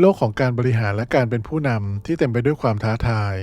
โลกของการบริหารและการเป็นผู้นำที่เต็มไปด้วยความท้าทาย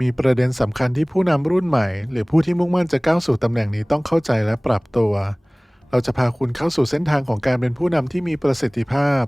มีประเด็นสำคัญที่ผู้นำรุ่นใหม่ หรือผู้ที่มุ่งมั่นจะก้าวสู่ตำแหน่งนี้ต้องเข้าใจและปรับตัว เราจะพาคุณเข้าสู่เส้นทางของการเป็นผู้นำที่มีประสิทธิภาพ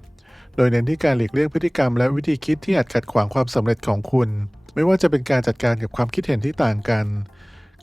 โดยเน้นที่การหลีกเลี่ยงพฤติกรรม และวิธีคิดที่อาจขัดขวางความสำเร็จของคุณ ไม่ว่าจะเป็นการจัดการกับความคิดเห็นที่ต่างกัน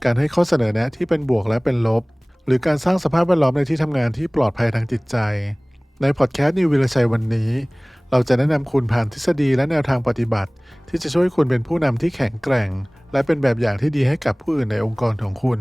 การให้ข้อเสนอแนะที่เป็นบวกและเป็นลบ หรือการสร้างสภาพแวดล้อมในที่ทำงานที่ปลอดภัยทางจิตใจ ในพอดแคสต์นิววิลชัยวันนี้ เราจะแนะนำคุณผ่านทฤษฎีและแนวทางปฏิบัติ ที่จะช่วยคุณเป็นผู้นำที่แข็งแกร่ง และเป็นแบบอย่างที่ดีให้กับผู้อื่นในองค์กรของคุณ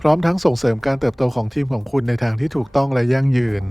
พร้อมทั้งส่งเสริมการเติบโตของทีมของคุณในทางที่ถูกต้องและยั่งยืน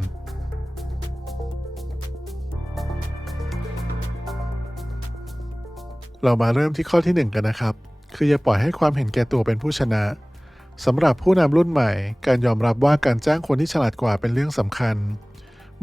เรามาเริ่มที่ข้อที่ 1 กันนะครับ คืออย่าปล่อยให้ความเห็นแก่ตัวเป็นผู้ชนะสำหรับผู้นำรุ่นใหม่ การยอมรับว่าการจ้างคนที่ฉลาดกว่าเป็นเรื่องสำคัญ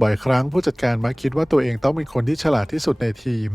บ่อยครั้งผู้จัดการมักคิดว่าตัวเองต้องเป็นคนที่ฉลาดที่สุดในทีม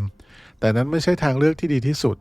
แต่นั้นไม่ใช่ทางเลือกที่ดีที่สุด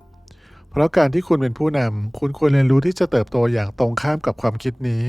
เพราะการที่คุณเป็นผู้นำคุณควรเรียนรู้ที่จะเติบโตอย่างตรงข้ามกับความคิดนี้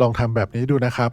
ลองทำแบบนี้ดูนะครับ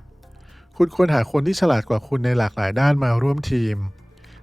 คุณควรหาคนที่ฉลาดกว่าคุณในหลากหลายด้านมาร่วมทีม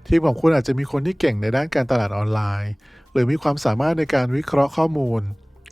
ทีมของคุณอาจจะมีคนที่เก่งในด้านการตลาดออนไลน์ หรือมีความสามารถในการวิเคราะห์ข้อมูล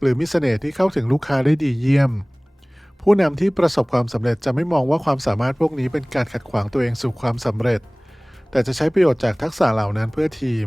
หรือมีเสน่ห์ที่เข้าถึงลูกค้าได้ดีเยี่ยม ผู้นำที่ประสบความสำเร็จจะไม่มองว่าความสามารถพวกนี้เป็นการขัดขวางตัวเองสู่ความสำเร็จ แต่จะใช้ประโยชน์จากทักษะเหล่านั้นเพื่อทีม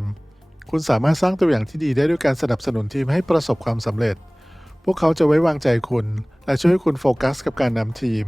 คุณสามารถสร้างตัวอย่างที่ดีได้ด้วยการสนับสนุนทีมให้ประสบความสำเร็จ พวกเขาจะไว้วางใจคุณ และช่วยให้คุณโฟกัสกับการนำทีม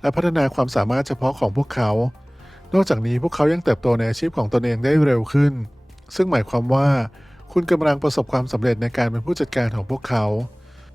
และพัฒนาความสามารถเฉพาะของพวกเขา นอกจากนี้พวกเขายังเติบโตในอาชีพของตนเองได้เร็วขึ้น ซึ่งหมายความว่า คุณกำลังประสบความสำเร็จในการเป็นผู้จัดการของพวกเขา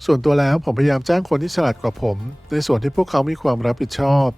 ส่วนตัวแล้วผมพยายามจ้างคนที่ฉลาดกว่าผม ในส่วนที่พวกเขามีความรับผิดชอบ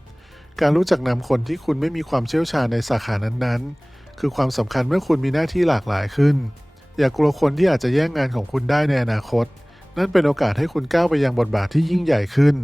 การรู้จักนำคนที่คุณไม่มีความเชี่ยวชาญในสาขานั้นๆ คือความสำคัญเมื่อคุณมีหน้าที่หลากหลายขึ้น อย่ากลัวคนที่อาจจะแย่งงานของคุณได้ในอนาคต นั่นเป็นโอกาสให้คุณก้าวไปยังบทบาทที่ยิ่งใหญ่ขึ้น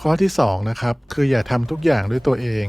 ข้อที่2นะครับคืออย่าทำทุกอย่างด้วยตัวเอง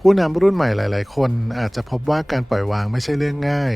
ผู้นำรุ่นใหม่หลาย ๆ คนอาจจะพบว่าการปล่อยวางไม่ใช่เรื่องง่าย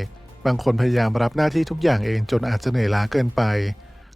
บางคนพยายามรับหน้าที่ทุกอย่างเองจนอาจจะเหนื่อยล้าเกินไป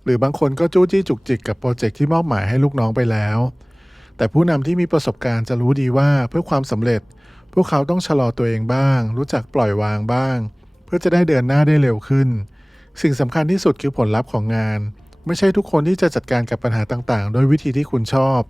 หรือบางคนก็จู้จี้จุกจิกกับโปรเจกต์ที่มอบหมายให้ลูกน้องไปแล้ว แต่ผู้นำที่มีประสบการณ์จะรู้ดีว่าเพื่อความสำเร็จ พวกเขาต้องชะลอตัวเองบ้าง รู้จักปล่อยวางบ้าง เพื่อจะได้เดินหน้าได้เร็วขึ้น สิ่งสำคัญที่สุดคือผลลัพธ์ของงาน ไม่ใช่ทุกคนที่จะจัดการกับปัญหาต่างๆโดยวิธีที่คุณชอบ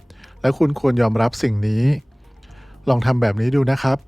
และคุณควรยอมรับสิ่งนี้ ลองทำแบบนี้ดูนะครับ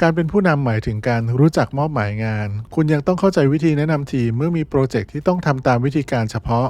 การเป็นผู้นำหมายถึงการรู้จักมอบหมายงาน คุณยังต้องเข้าใจวิธีแนะนำทีมเมื่อมีโปรเจกต์ที่ต้องทำตามวิธีการเฉพาะ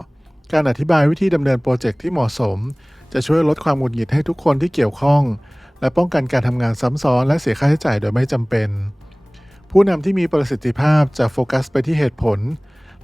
การอธิบายวิธีดำเนินโปรเจกต์ที่เหมาะสม จะช่วยลดความหงุดหงิดให้ทุกคนที่เกี่ยวข้อง และป้องกันการทำงานซ้ำซ้อนและเสียค่าใช้จ่ายโดยไม่จำเป็น ผู้นำที่มีประสิทธิภาพจะโฟกัสไปที่เหตุผล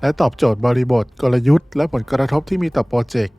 และตอบโจทย์บริบท กลยุทธ์ และผลกระทบที่มีต่อโปรเจกต์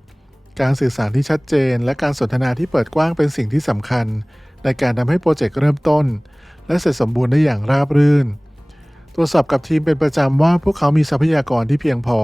การสื่อสารที่ชัดเจน และการสนทนาที่เปิดกว้างเป็นสิ่งที่สำคัญ ในการทำให้โปรเจกต์เริ่มต้น และเสร็จสมบูรณ์ได้อย่างราบรื่น ตรวจสอบกับทีมเป็นประจำว่าพวกเขามีทรัพยากรที่เพียงพอ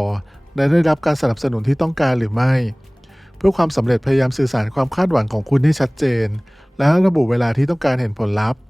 และได้รับการสนับสนุนที่ต้องการหรือไม่ เพื่อความสำเร็จพยายามสื่อสารความคาดหวังของคุณให้ชัดเจน และระบุเวลาที่ต้องการเห็นผลลัพธ์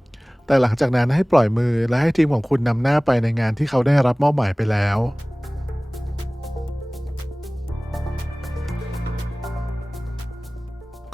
แต่หลังจากนั้นให้ปล่อยมือและให้ทีมของคุณนำหน้าไปในงานที่เขาได้รับมอบหมายไปแล้ว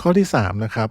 ข้อที่ 3 นะครับ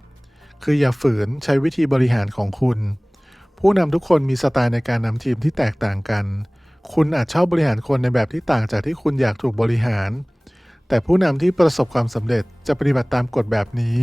คืออย่าฝืนใช้วิธีบริหารของคุณ ผู้นำทุกคนมีสไตล์ในการนำทีมที่แตกต่างกัน คุณอาจชอบบริหารคนในแบบที่ต่างจากที่คุณอยากถูกบริหาร แต่ผู้นำที่ประสบความสำเร็จจะปฏิบัติตามกฎแบบนี้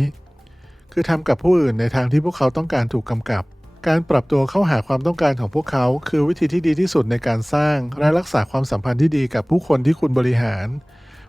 คือทำกับผู้อื่นในทางที่พวกเขาต้องการถูกกำกับ การปรับตัวเข้าหาความต้องการของพวกเขา คือวิธีที่ดีที่สุดในการสร้างและรักษาความสัมพันธ์ที่ดีกับผู้คนที่คุณบริหาร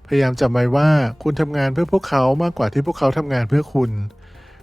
พยายามจำไว้ว่าคุณทำงานเพื่อพวกเขามากกว่าที่พวกเขาทำงานเพื่อคุณ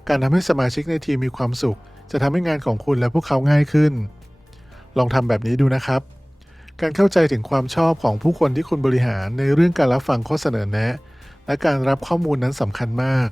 การทำให้สมาชิกในทีมมีความสุข จะทำให้งานของคุณและพวกเขาง่ายขึ้น ลองทำแบบนี้ดูนะครับ การเข้าใจถึงความชอบของผู้คนที่คุณบริหารในเรื่องการรับฟังข้อเสนอแนะ และการรับข้อมูลนั้นสำคัญมาก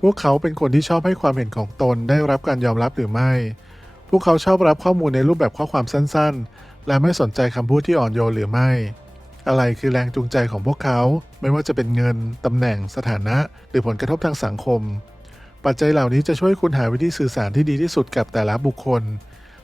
พวกเขาเป็นคนที่ชอบให้ความเห็นของตนได้รับการยอมรับหรือไม่ พวกเขาชอบรับข้อมูลในรูปแบบข้อความสั้น ๆ และไม่สนใจคำพูดที่อ่อนโยนหรือไม่ อะไรคือแรงจูงใจของพวกเขา ไม่ว่าจะเป็นเงินตำแหน่ง สถานะ หรือผลกระทบทางสังคม ปัจจัยเหล่านี้จะช่วยคุณหาวิธีสื่อสารที่ดีที่สุดกับแต่ละบุคคล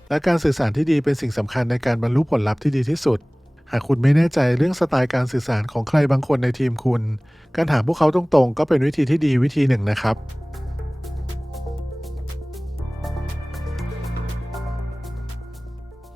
และการสื่อสารที่ดีเป็นสิ่งสำคัญในการบรรลุผลลัพธ์ที่ดีที่สุด หากคุณไม่แน่ใจเรื่องสไตล์การสื่อสารของใครบางคนในทีมคุณ การถามพวกเขาตรงๆ ก็เป็นวิธีที่ดีวิธีหนึ่งนะครับ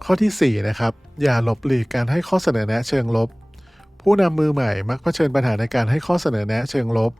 ข้อที่ 4 นะครับ อย่าหลบหลีกการให้ข้อเสนอแนะเชิงลบ ผู้นำมือใหม่มักเผชิญปัญหาในการให้ข้อเสนอแนะเชิงลบ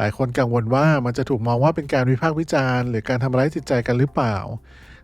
ลายคนกังวลว่ามันจะถูกมองว่าเป็นการวิพากษ์วิจารณ์หรือการทำร้ายจิตใจกันหรือเปล่า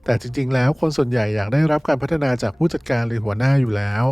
แต่จริง ๆ แล้วคนส่วนใหญ่อยากได้รับการพัฒนาจากผู้จัดการหรือหัวหน้าอยู่แล้ว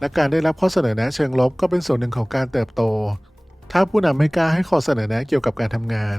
และการได้รับข้อเสนอแนะเชิงลบก็เป็นส่วนหนึ่งของการเติบโต ถ้าผู้นำไม่กล้าให้ข้อเสนอแนะเกี่ยวกับการทำงาน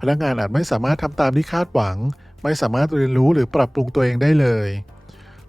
พนักงานอาจไม่สามารถทำตามที่คาดหวัง ไม่สามารถเรียนรู้หรือปรับปรุงตัวเองได้เลย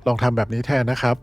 ลองทำแบบนี้แทนนะครับ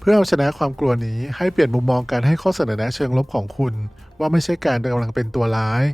เพื่อเอาชนะความกลัวนี้ให้เปลี่ยนมุมมองการให้ข้อเสนอแนะเชิงลบของคุณ ว่าไม่ใช่การกำลังเป็นตัวร้าย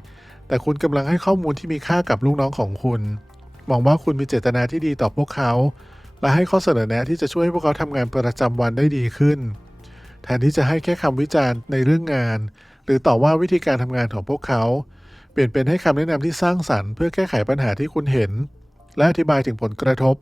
แต่คุณกำลังให้ข้อมูลที่มีค่ากับลูกน้องของคุณ มองว่าคุณมีเจตนาที่ดีต่อพวกเขา และให้ข้อเสนอแนะที่จะช่วยให้พวกเขาทำงานประจำวันได้ดีขึ้น แทนที่จะให้แค่คำวิจารณ์ในเรื่องงาน หรือต่อว่าวิธีการทำงานของพวกเขา เปลี่ยนเป็นให้คำแนะนำที่สร้างสรรค์เพื่อแก้ไขปัญหาที่คุณเห็น และอธิบายถึงผลกระทบ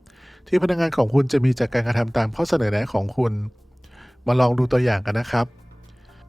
ที่พนักงานของคุณจะมีจากการกระทำตามข้อเสนอแนะของคุณ มาลองดูตัวอย่างกันนะครับ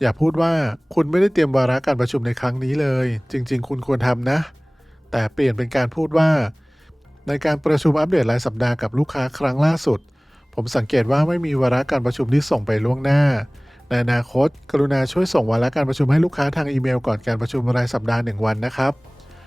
อย่าพูดว่าคุณไม่ได้เตรียมวาระการประชุมในครั้งนี้เลย จริง ๆ คุณควรทำนะ แต่เปลี่ยนเป็นการพูดว่า ในการประชุมอัปเดตรายสัปดาห์กับลูกค้าครั้งล่าสุด ผมสังเกตว่าไม่มีวาระการประชุมที่ส่งไปล่วงหน้า ในอนาคต กรุณาช่วยส่งวาระการประชุมให้ลูกค้าทางอีเมลก่อนการประชุมรายสัปดาห์หนึ่งวันนะครับ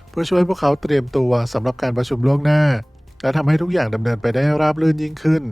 เพื่อช่วยพวกเขาเตรียมตัวสำหรับการประชุมล่วงหน้า และทำให้ทุกอย่างดำเนินไปได้ราบรื่นยิ่งขึ้น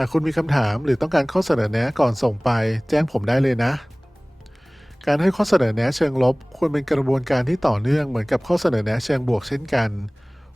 หากคุณมีคำถามหรือต้องการข้อเสนอแนะก่อนส่งไป แจ้งผมได้เลยนะ การให้ข้อเสนอแนะเชิงลบ ควรเป็นกระบวนการที่ต่อเนื่องเหมือนกับข้อเสนอแนะเชิงบวกเช่นกัน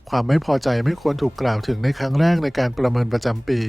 ความไม่พอใจไม่ควรถูกกล่าวถึงในครั้งแรกในการประเมินประจำปี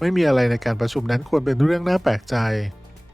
ไม่มีอะไรในการประชุมนั้นควรเป็นเรื่องน่าแปลกใจ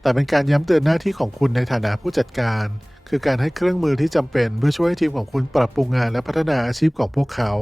แต่เป็นการย้ำเตือนหน้าที่ของคุณในฐานะผู้จัดการ คือการให้เครื่องมือที่จำเป็นเพื่อช่วยให้ทีมของคุณปรับปรุงงานและพัฒนาอาชีพของพวกเขา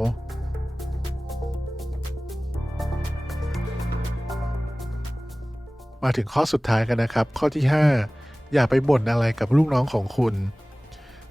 มาถึงข้อสุดท้ายกันนะครับ ข้อที่ 5 อย่าไปบ่นอะไรกับลูกน้องของคุณ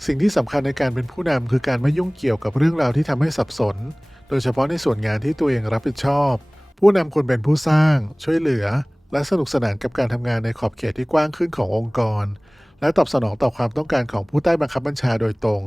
สิ่งที่สำคัญในการเป็นผู้นำคือการไม่ยุ่งเกี่ยวกับเรื่องราวที่ทำให้สับสน โดยเฉพาะในส่วนงานที่ตัวเองรับผิดชอบ ผู้นำควรเป็นผู้สร้าง ช่วยเหลือ และสนุกสนานกับการทำงานในขอบเขตที่กว้างขึ้นขององค์กร และตอบสนองต่อความต้องการของผู้ใต้บังคับบัญชาโดยตรง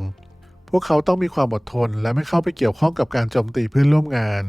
พวกเขาต้องมีความอดทน และไม่เข้าไปเกี่ยวข้องกับการโจมตีเพื่อนร่วมงาน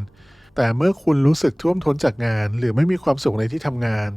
แต่เมื่อคุณรู้สึกท่วมท้นจากงาน หรือไม่มีความสุขในที่ทำงาน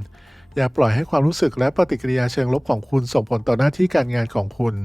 อย่าปล่อยให้ความรู้สึกและปฏิกิริยาเชิงลบของคุณส่งผลต่อหน้าที่การงานของคุณ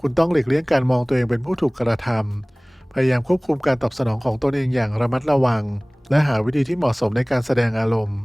คุณต้องหลีกเลี่ยงการมองตัวเองเป็นผู้ถูกกระทำพยายามควบคุมการตอบสนองของตนเองอย่างระมัดระวัง และหาวิธีที่เหมาะสมในการแสดงอารมณ์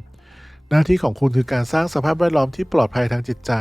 หน้าที่ของคุณคือการสร้างสภาพแวดล้อมที่ปลอดภัยทางจิตใจ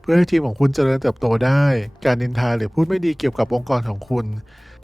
เพื่อให้ทีมของคุณเจริญเติบโตได้ การนินทาหรือพูดไม่ดีเกี่ยวกับองค์กรของคุณ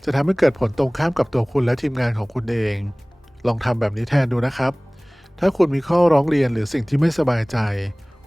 จะทำให้เกิดผลตรงข้ามกับตัวคุณและทีมงานของคุณเอง ลองทำแบบนี้แทนดูนะครับ ถ้าคุณมีข้อร้องเรียนหรือสิ่งที่ไม่สบายใจ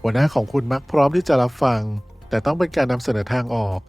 หัวหน้าของคุณมักพร้อมที่จะรับฟัง แต่ต้องเป็นการนำเสนอทางออก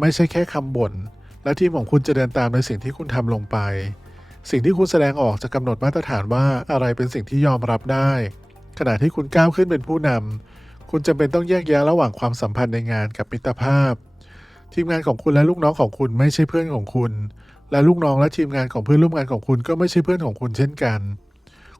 ไม่ใช่แค่คำบ่น และทีมของคุณจะเดินตามในสิ่งที่คุณทำลงไป สิ่งที่คุณแสดงออกจะกำหนดมาตรฐานว่าอะไรเป็นสิ่งที่ยอมรับได้ ขณะที่คุณก้าวขึ้นเป็นผู้นำคุณจำเป็นต้องแยกแยะระหว่างความสัมพันธ์ในงานกับมิตรภาพ ทีมงานของคุณและลูกน้องของคุณไม่ใช่เพื่อนของคุณ และลูกน้องและทีมงานของเพื่อนร่วมงานของคุณก็ไม่ใช่เพื่อนของคุณเช่นกัน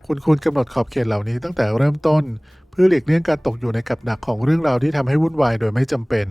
คุณควรกำหนดขอบเขตเหล่านี้ตั้งแต่เริ่มต้น เพื่อหลีกเลี่ยงการตกอยู่ในกับดักของเรื่องราวที่ทำให้วุ่นวายโดยไม่จำเป็น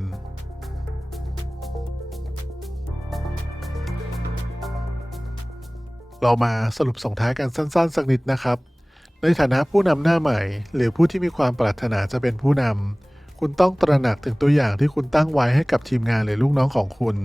เรามาสรุปส่งท้ายกันสั้นๆ สักนิดนะครับ ในฐานะผู้นำหน้าใหม่ หรือผู้ที่มีความปรารถนาจะเป็นผู้นำคุณต้องตระหนักถึงตัวอย่างที่คุณตั้งไว้ให้กับทีมงานหรือลูกน้องของคุณ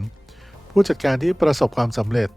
ผู้จัดการที่ประสบความสำเร็จ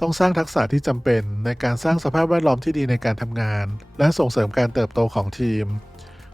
ต้องสร้างทักษะที่จำเป็นในการสร้างสภาพแวดล้อมที่ดีในการทำงาน และส่งเสริมการเติบโตของทีม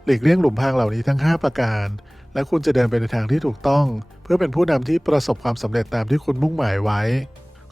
หลีกเลี่ยงหลุมพรางเหล่านี้ทั้ง 5 ประการ และคุณจะเดินไปในทางที่ถูกต้อง เพื่อเป็นผู้นำที่ประสบความสำเร็จตามที่คุณมุ่งหมายไว้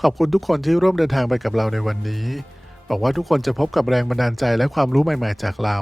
ขอบคุณทุกคนที่ร่วมเดินทางไปกับเราในวันนี้หวังว่าทุกคนจะพบกับแรงบันดาลใจและความรู้ใหม่ ๆ จากเรา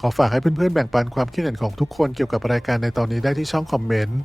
ขอฝากให้เพื่อนๆแบ่งปันความคิดเห็นของทุกคนเกี่ยวกับรายการในตอนนี้ได้ที่ช่องคอมเมนต์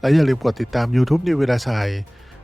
และอย่าลืมกดติดตาม YouTube นิวเวลาชัย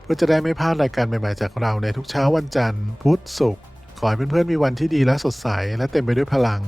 เพื่อจะได้ไม่พลาดรายการใหม่ๆจากเราในทุกเช้าวันจันทร์ พุธศุกร์ขอให้เพื่อนๆมีวันที่ดีและสดใส และเต็มไปด้วยพลัง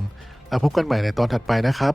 แล้วพบกันใหม่ในตอนถัดไปนะครับ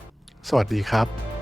สวัสดีครับ